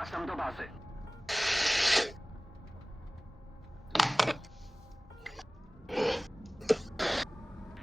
Wracam do bazy.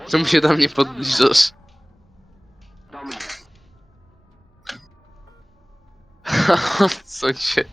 Czemu się do mnie podbliżasz? Do mnie. Co się...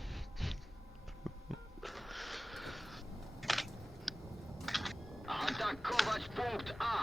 Atakować punkt A.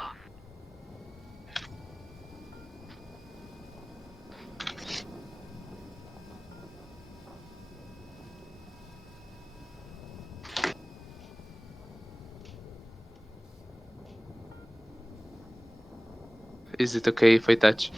Is it okay if I touch?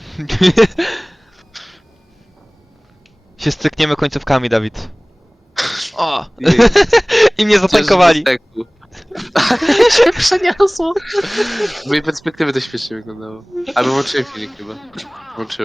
się strykniemy końcówkami, Dawid. O! I mnie zatankowali. steku. się przeniosło. Z mojej perspektywy to śmiesznie wyglądało. Albo włączyłem filmik chyba. Włączyłem.